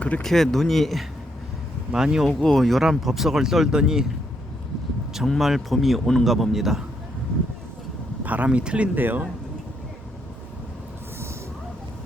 그렇게 눈이 많이 오고 요란 법석을 떨더니 정말 봄이 오는가 봅니다. 바람이 틀린데요.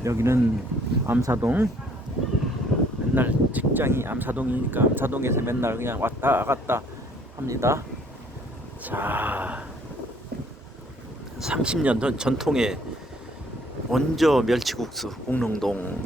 여기는 암사동. 맨날 직장이 암사동이니까 암사동에서 맨날 그냥 왔다 갔다 합니다. 자, 30년 전 전통의 원조 멸치국수 공릉동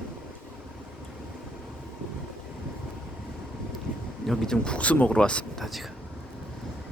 여기 좀 국수 먹으러 왔습니다 지금.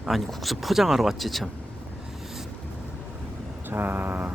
아니 국수 포장하러 왔지 참. 자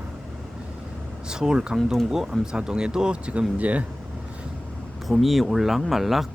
서울 강동구 암사동에도 지금 이제 봄이 올랑말락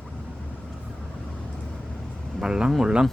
말랑올랑.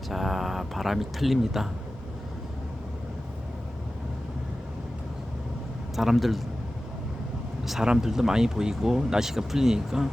자 바람이 틀립니다. 사람들 사람들도 많이 보이고 날씨가 풀리니까